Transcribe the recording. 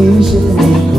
你是你。